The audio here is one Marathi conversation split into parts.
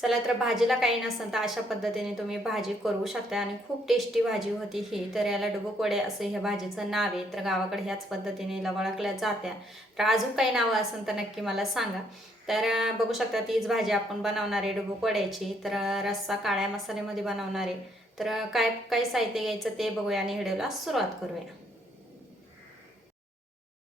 चला तर भाजीला काही नसेल तर अशा पद्धतीने तुम्ही भाजी करू शकता. आणि खूप टेस्टी भाजी होती ही. तर याला डुबुक वडे असं ह्या भाजीचं नाव आहे. तर गावाकडे ह्याच पद्धतीने हिला ओळखल्या जात्या. तर अजून काही नावं असेल तर नक्की मला सांगा. तर बघू शकता तीच भाजी आपण बनवणार आहे डुबुक वड्याची तर रस्सा काळ्या मसाल्यामध्ये बनवणार आहे. तर काय काय साहित्य घ्यायचं ते बघूया आणि व्हिडिओला सुरुवात करूया.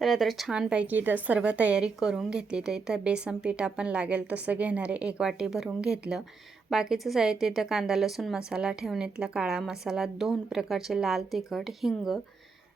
तर आता छानपैकी इथं सर्व तयारी करून घेतली. तर इथं बेसन पीठ आपण लागेल तसं घेणारे एक वाटी भरून घेतलं. बाकीचं साहित्य इथं कांदा लसूण मसाला ठेवणीतला काळा मसाला दोन प्रकारचे लाल तिखट हिंग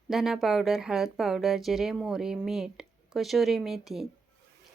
धना पावडर हळद पावडर जिरे मोहरी मीठ कचोरी मेथी.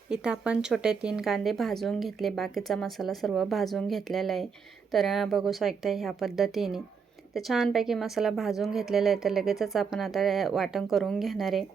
इथं आपण छोटे तीन कांदे भाजून घेतले. बाकीचा मसाला सर्व भाजून घेतलेला आहे. तर बघू शकता ह्या पद्धतीने. तर छानपैकी मसाला भाजून घेतलेला आहे. तर लगेचच आपण आता वाटण करून घेणार आहे.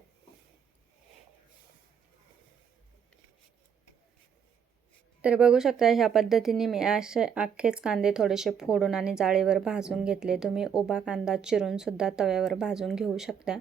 तर बघू शकता ह्या पद्धतीने मी असे अख्खेच कांदे थोडेसे फोडून आणि जाळीवर भाजून घेतले. तुम्ही उभा कांदा चिरूनसुद्धा तव्यावर भाजून घेऊ शकता.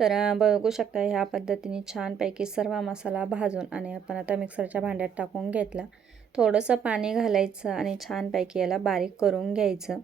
तर बघू शकता ह्या पद्धतीने छानपैकी सर्व मसाला भाजून आणि आपण आता मिक्सरच्या भांड्यात टाकून घेतला. थोडंसं पाणी घालायचं आणि छानपैकी याला बारीक करून घ्यायचं.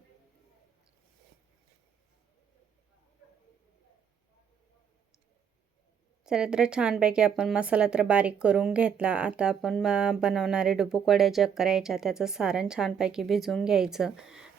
चला तर छानपैकी आपण मसाला तर बारीक करून घेतला. आता आपण बनवणारे डुबुकवड्या ज्या करायच्या त्याचं सारण छानपैकी भिजवून घ्यायचं.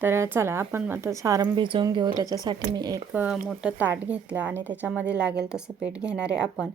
तर चला आपण आता सारण भिजवून घेऊ. त्याच्यासाठी मी एक मोठं ताट घेतलं आणि त्याच्यामध्ये लागेल तसं पीठ घेणारे आपण.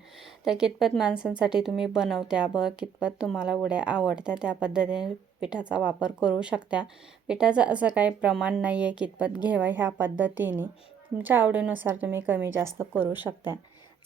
तर कितपत माणसांसाठी तुम्ही बनवत्या बघ कितपत तुम्हाला उड्या आवडत्या त्या पद्धतीने पिठाचा वापर करू शकता पिठाचं असं काही प्रमाण नाही आहे कितपत घ्यावा ह्या पद्धतीने. तुमच्या आवडीनुसार तुम्ही कमी जास्त करू शकता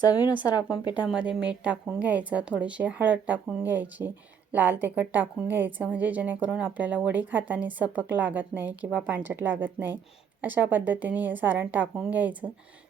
चवीनुसार आपण पिठामध्ये मीठ टाकून घ्यायचं थोडीशी हळद टाकून घ्यायची लाल तिखट टाकून घ्यायचं म्हणजे जेणेकरून आपल्याला वडी खाताना सपक लागत नाही किंवा पांचट लागत नाही. अशा पद्धतीने हे सारण टाकून घ्यायचं.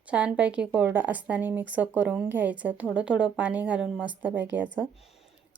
छानपैकी कोरडं असताना मिक्स करून घ्यायचं. थोडं थोडं पाणी घालून मस्तपैकी याचं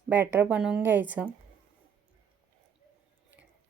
बॅटर बनवून घ्यायचं.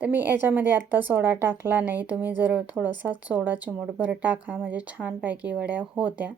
तर मी याच्यामध्ये आत्ता सोडा टाकला नाही. तुम्ही जर थोडासा सोडा चिमूटभर टाका म्हणजे छानपैकी वड्या होत्या.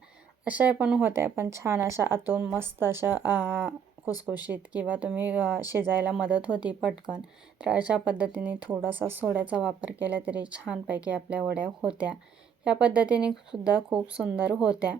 अशा पण होत्या पण छान अशा आतून मस्त अशा खुसखुशीत किंवा तुम्ही शिजायला मदत होती पटकन तर अशा पद्धतीने थोडासा सोड्याचा वापर केला तरी छानपैकी आपल्या वड्या होत्या. ह्या पद्धतीने सुद्धा खूप सुंदर होत्या.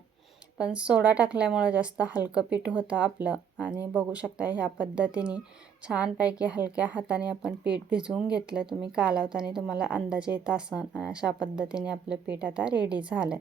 पण सोडा टाकल्यामुळं जास्त हलकं पीठ होतं आपलं आणि बघू शकता ह्या पद्धतीने छानपैकी हलक्या हाताने आपण पीठ भिजवून घेतलं तुम्ही कालावताना तुम्हाला अंदाज येत असन अशा पद्धतीने आपलं पीठ आता रेडी झालं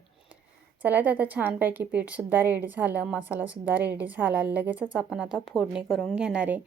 चला तर आता छानपैकी पीठसुद्धा रेडी झालं. मसालासुद्धा रेडी झाला. लगेचच आपण आता फोडणी करून घेणार आहे.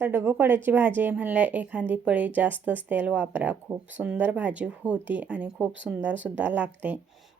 तर डबोकड्याची भाजी म्हणल्या एखादी पळी जास्तच तेल वापरा. खूप सुंदर भाजी होती आणि खूप सुंदरसुद्धा लागते.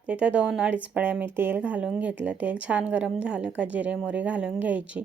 तिथं दोन अडीच पळ्या मी तेल घालून घेतलं. तेल छान गरम झालं का जिरे मोरी घालून घ्यायची.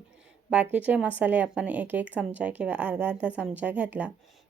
बाकीचे मसाले आपण एक एक चमचा किंवा अर्धा अर्धा चमचा घेतला.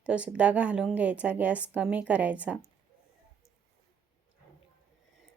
तो सुद्धा घालून घ्यायचा. गॅस कमी करायचा.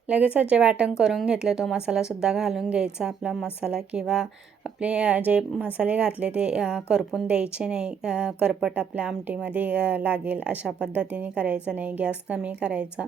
लगेचच जे वाटण करून घेतलं. तो मसालासुद्धा घालून घ्यायचा. आपला मसाला किंवा आपले जे मसाले घातले ते करपून द्यायचे नाही. करपट आपल्या आमटीमध्ये लागेल अशा पद्धतीने करायचं नाही. गॅस कमी करायचा.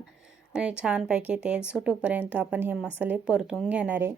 आणि छानपैकी तेल सुटूपर्यंत आपण हे मसाले परतून घेणार आहे.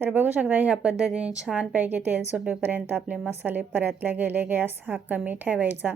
तर बघू शकता ह्या पद्धतीने छानपैकी तेल सुटेपर्यंत आपले मसाले परतल्या गेले. गॅस हा कमी ठेवायचा.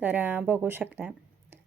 तर बघू शकता.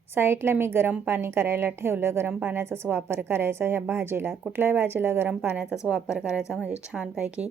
साईडला मी गरम पाणी करायला ठेवलं. गरम पाण्याचाच वापर करायचा ह्या भाजीला. कुठल्याही भाजीला गरम पाण्याचाच वापर करायचा म्हणजे छानपैकी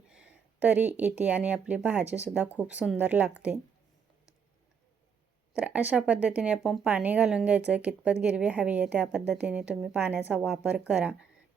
तरी येते आणि आपली भाजीसुद्धा खूप सुंदर लागते. तर अशा पद्धतीने आपण पाणी घालून घ्यायचं. कितपत गिरवी हवी आहे त्या पद्धतीने तुम्ही पाण्याचा वापर करा.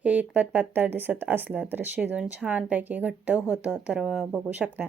हे इतपत पातळ दिसत असलं तर शिजून छानपैकी घट्ट होतं. तर बघू शकता.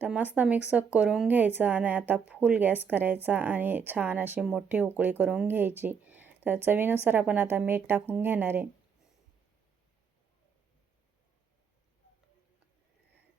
तर मस्त मिक्स करून घ्यायचं आणि आता फुल गॅस करायचा आणि छान अशी मोठी उकळी करून घ्यायची. तर चवीनुसार आपण आता मीठ टाकून घेणार आहे.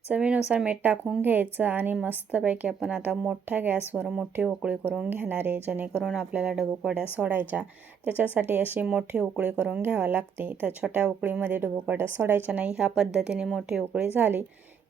चवीनुसार मीठ टाकून घ्यायचं आणि मस्तपैकी आपण आता मोठ्या गॅसवर मोठी उकळी करून घेणार आहे. जेणेकरून आपल्याला डबुकड्या सोडायच्या. त्याच्यासाठी अशी मोठी उकळी करून घ्यावी लागते. तर छोट्या उकळीमध्ये डबुकड्या सोडायच्या नाही. ह्या पद्धतीने मोठी उकळी झाली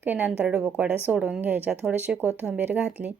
की नंतर डुबुकवड्या सोडून घ्यायच्या. थोडीशी कोथिंबीर घातली.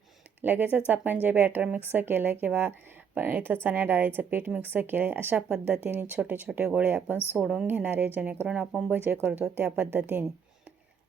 लगेचच आपण जे बॅटर मिक्स केलं किंवा इथं चण्या डाळीचं पीठ मिक्स केलं अशा पद्धतीने छोटे छोटे गोळे आपण सोडून घेणार आहे. जेणेकरून आपण भजे करतो त्या पद्धतीने.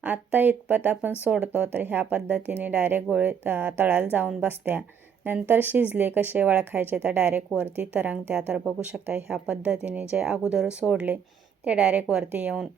आत्ता इतपत आपण सोडतो तर ह्या पद्धतीने डायरेक्ट गोळे त- तळाला जाऊन बसत्या. नंतर शिजले कसे वळखायचे तर डायरेक्ट वरती तरंगत्या तर बघू शकता ह्या पद्धतीने जे अगोदर सोडले ते डायरेक्ट वरती येऊन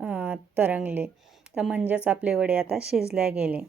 तरंगले. तर म्हणजेच आपले वडे आता शिजल्या गेले.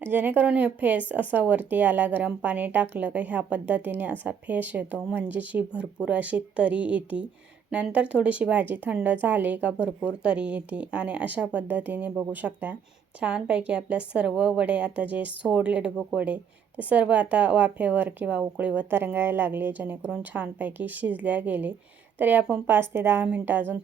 जेणेकरून हे फेस असा वरती आला गरम पाणी टाकलं का ह्या पद्धतीने असा फेस येतो. म्हणजेच ही भरपूर अशी तरी येते. नंतर थोडीशी भाजी थंड झाली का भरपूर तरी येते. आणि अशा पद्धतीने बघू शकता. छानपैकी आपल्या सर्व वडे आता जे सोडले डबुक वडे ते सर्व आता वाफेवर किंवा उकळीवर तरंगायला लागले. जेणेकरून छानपैकी शिजल्या गेले. तरी आपण पाच ते दहा मिनटं अजून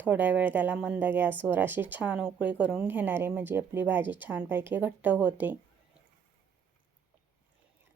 थोड्या वेळ त्याला मंद गॅसवर अशी छान उकळी करून घेणारे म्हणजे आपली भाजी छानपैकी घट्ट होते.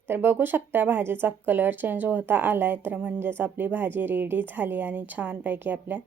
तर बघू शकता भाजीचा कलर चेंज होता आला आहे तर म्हणजेच आपली भाजी रेडी झाली आणि छानपैकी आपल्या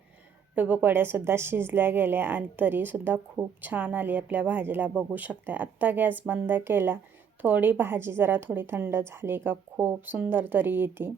डुबकवड्यासुद्धा शिजल्या गेल्या आणि तरीसुद्धा खूप छान आली आपल्या भाजीला. बघू शकता आत्ता गॅस बंद केला. थोडी भाजी जरा थोडी थंड झाली का खूप सुंदर तरी येते.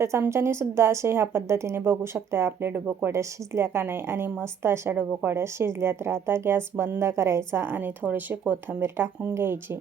तर चमच्याने सुद्धा असे ह्या पद्धतीने बघू शकता आपले डुबुकवड्या शिजल्या का नाही आणि मस्त अशा डुबुकवड्या शिजल्या तर आता गॅस बंद करायचा आणि थोडीशी कोथिंबीर टाकून घ्यायची.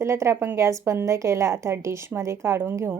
चला तर आपण गॅस बंद केला आता डिशमध्ये काढून घेऊ.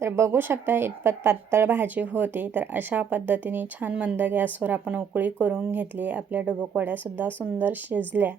तर बघू शकता इतपत पातळ भाजी होती तर अशा पद्धतीने छान मंद गॅसवर आपण उकळी करून घेतली. आपल्या डुबुकवड्यासुद्धा सुंदर शिजल्या.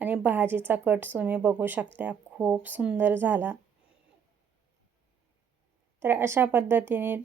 आणि भाजीचा कट तुम्ही बघू शकता खूप सुंदर झाला. तर अशा पद्धतीने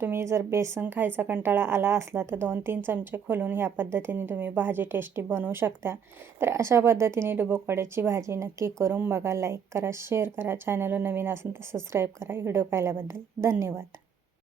तुम्ही जर बेसन खायचा कंटाळा आला असला तर दोन तीन चमचे खोलून ह्या पद्धतीने तुम्ही भाजी टेस्टी बनवू शकता. तर अशा पद्धतीने डुबोकड्याची भाजी नक्की करून बघा लाईक करा शेअर करा चॅनलवर नवीन असेल तर सबस्क्राईब करा व्हिडिओ पाहिल्याबद्दल धन्यवाद.